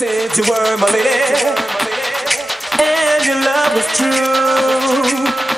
Said you were my lady, and your love was true.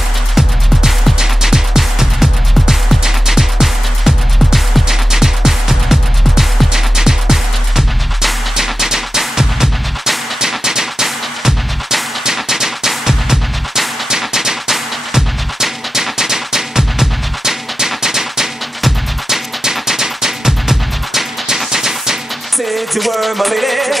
said you were my lady,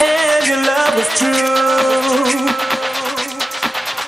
and your love was true.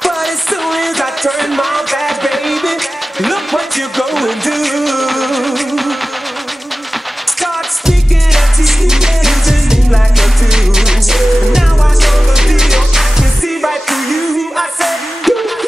But as soon as I turned my back, baby, look what you go and do. Start speaking at you and like a dude. Now I know the deal. I can see right through you. I said,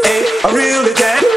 Hey, I really did.